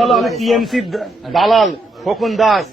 হলো আমি টিএমসি দালাল খোকন দাস।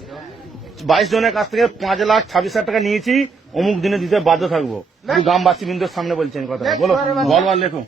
বাইশ জনের কাছ থেকে পাঁচ লাখ ছাব্বিশ হাজার টাকা নিয়েছি অমুক দিনে দিতে বাধ্য থাকব। গ্রামবাসী বিন্দুর সামনে বলছেন কথা বলো বল। লেখো।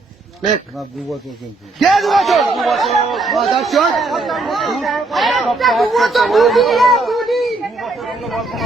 কে দু বছর দর্শক একটা দু বছর দুদিন রে, দুদিন। দু বছর।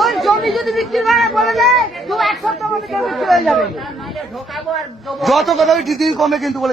ওর জমি যদি বিক্রি করে বলে দেয় দু এক সপ্তাহ মধ্যে বিক্রি হয়ে যাবে। যত কথা ওই কমে কিন্তু বলে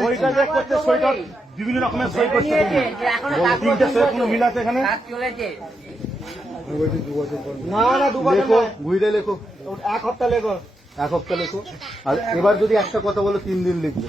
বিভিন্ন রকমের সই। বলো, তিনটে সই কোনো মিল আছে এখানে? না না দু বছর লেখো ঘুরে লেখো। এক সপ্তাহ লেখো। এক সপ্তাহ লেখো। আর এবার যদি একটা কথা বলো তিন দিন লিখবে।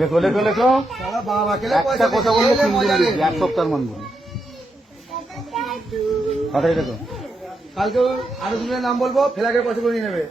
লেখো লেখো লেখো। শালা বাবা কেলে একটা কথা বললে তিন দিন মজা এক সপ্তাহের মানবো না। কথাই লেখো। কালকে আরও দুজনের নাম বলব ফেলাকে পয়সা করে নিয়ে নেবে।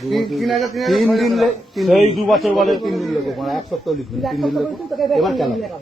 তিন- দিন দিন। দু বছর বলে তিন দিন লেখো মানে এক সপ্তাহ লিখবে না, তিন দিন এবার চালাবো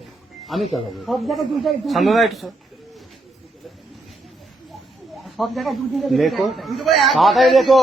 আমি চালাবো লেখো।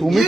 তুমি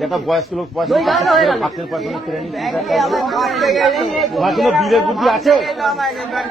যেটা বয়স্ক লোক তোমার কোনো বিবেক বুদ্ধি আছে?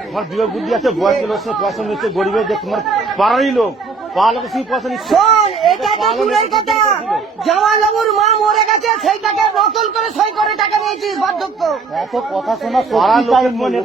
তোমার বিবেক বুদ্ধি আছে? বয়স্ক লোক সে পয়সা নিচ্ছে গরিবের যে তোমার পাড়ারই লোক। শোন এটা তো দূরের কথা। জামাল বাবুর মা মরে গেছে সেইটাকে নকল করে সই করে টাকা নিয়েছিস বার্ধক্য। এত কথা শোনা মনে।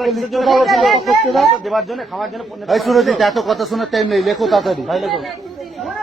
দেওয়ার জন্য খাওয়ার জন্য পণ্য- এই সুরজিৎ এত কথা শোনার টাইম নেই লেখো তাড়াতাড়ি তাই লেখো শালা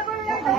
মানুষ মরে গেছে দুয়ারটাও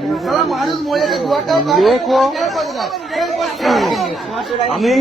কাটে। লেখো। কেন পয়সা দাও? কেন পয়সা দাও? আমি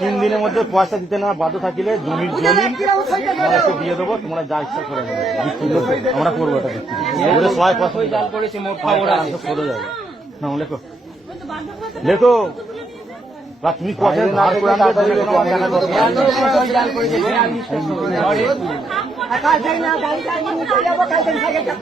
তিন দিনের মধ্যে পয়সা দিতে না বাধ্য থাকলে জমির জমি তোমাদেরকে দিয়ে দেবো তোমরা যা ইচ্ছা করে দেবো আমরা করব এটা সবাই পয়সা। করেছে করে যাবে। না লেখো। লেখো। চাপ-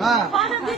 হ্যাঁ।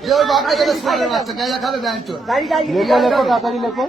যে ওর বাপটা যেটা শোনে বাচ্চা গাঁজা খাবে ব্যাংক চোর। গাড়ি গাড়ি নিয়ে লেখো লেখো তাড়াতাড়ি লেখো।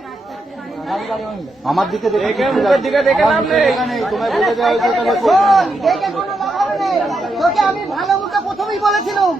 আমার দিকে দেখে দিকে নেই। তোমায় বলে দেওয়া হয়েছে আমি ভালো মুখে প্রথমেই বলেছিলাম।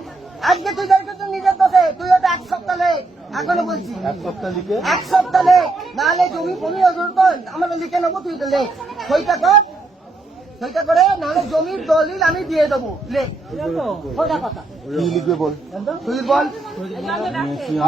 আজকে তুই দেখবি তুই নিজের দোষে তুই ওটা এক সপ্তাহ এখনও বলছি। এক সপ্তাহ লিখে? এক সপ্তাহ নাহলে জমি ফমি তো আমরা লিখে নেব তুই তো লে। সইটা কর। সইটা করে নাহলে জমির দলিল আমি দিয়ে দেবো। কথা। লিখবে বল? তুই বল।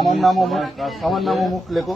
আমার নাম অমুক আমার নাম অমুক লেখো।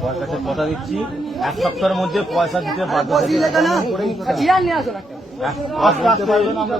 পয়সাটা কথা দিচ্ছি? এক সপ্তাহের মধ্যে পয়সা দিতে বাধ্য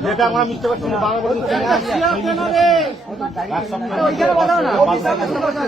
যেটা আমরা মিথ্যে পারছি না?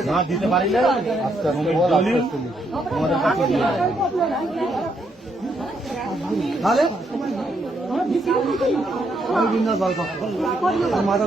না। দিতে বাধ্য না। তোমাদের কাছে দিয়ে মাথা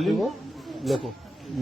দিন লেখো।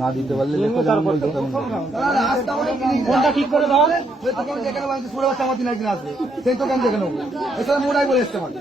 না দিতে পারলে লেখো যেমন বলছো তেমন লেখো। ঠিক করে দাও। ওই তোকে আমি দেখে নেব আমি সুরে বাচ্চা আমার দিন একদিন আসবে সেই তোকে আমি দেখে নেব। এছাড়া মোড়াই বলে এসছে আমাকে।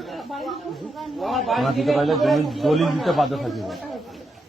না দিতে পারলে জমির দলিল দিতে বাধ্য থাকবে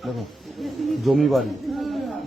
দেখো জমি বাড়ি।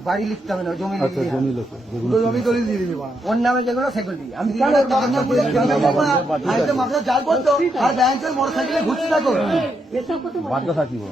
বাড়ি লিখতে হবে না জমি আচ্ছা জমি লেখো জমি দলিল দিয়ে দিবি। ওর নামে যেগুলো সেগুলো। আমি কেন জাল করতো আর ব্যাংকের ঘুরতে থাকো। বাধ্য থাকিব।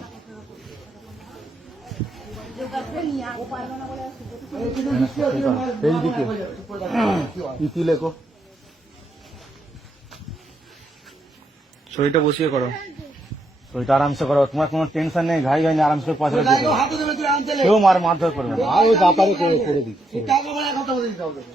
ইতি লেখো সইটা বসিয়ে করো। শরীরটা আরামসে করো তোমার কোনো টেনশন নেই ঘাই ঘাই আরামসে পাশে পয়সা কেউ মার মারধর করবে না। ওই ব্যাপারে করে দিচ্ছি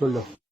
চলল